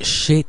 shit.